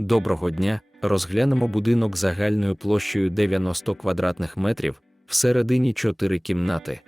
Доброго дня! Розглянемо будинок загальною площею 90 квадратних метрів, всередині 4 кімнати.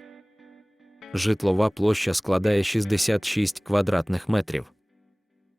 Житлова площа складає 66 квадратних метрів.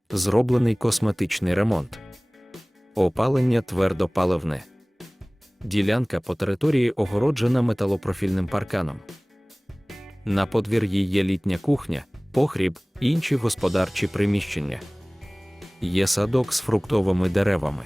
Зроблений косметичний ремонт. Опалення твердопаливне. Ділянка по території огороджена металопрофільним парканом. На подвір'ї є літня кухня, похріб, інші господарчі приміщення. Є садок з фруктовими деревами.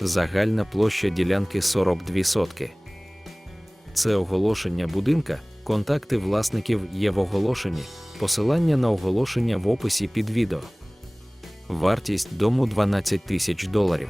Загальна площа ділянки 42 сотки. Це оголошення будинка. Контакти власників є в оголошенні, посилання на оголошення в описі під відео. Вартість дому 12 тисяч доларів.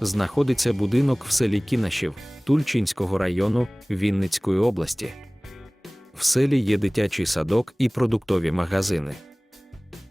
Знаходиться будинок в селі Кінашів Тульчинського району Вінницької області. В селі є дитячий садок і продуктові магазини.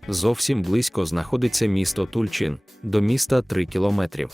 Зовсім близько знаходиться місто Тульчин, до міста 3 кілометрів.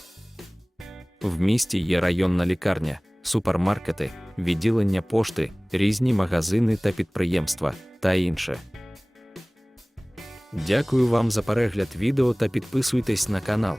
В місті є районна лікарня, супермаркети, відділення пошти, різні магазини та підприємства та інше. Дякую вам за перегляд відео та підписуйтесь на канал.